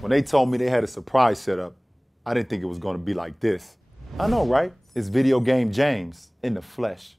When they told me they had a surprise set up, I didn't think it was going to be like this. I know, right? It's video game James in the flesh.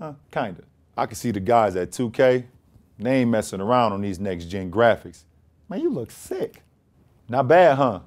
Uh, kinda. I can see the guys at 2K. They ain't messing around on these next gen graphics. Man, you look sick. Not bad, huh?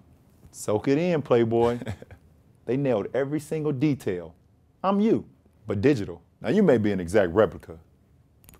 Soak it in, Playboy. they nailed every single detail. I'm you, but digital. Now, you may be an exact replica.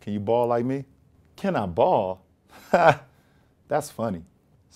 Can you ball like me? Can I ball? That's funny.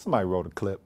Somebody wrote a clip.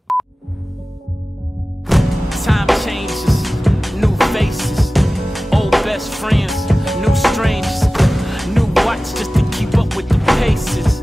Time changes, new faces, old best friends, new strangers, new watch just to keep up with the paces,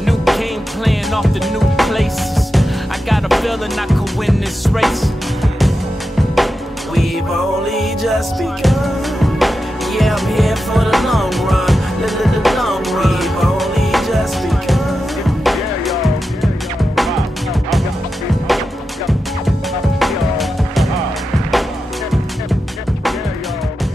new game plan off the new places. I got a feeling I could win this race. We've only just begun. Yeah, I'm here for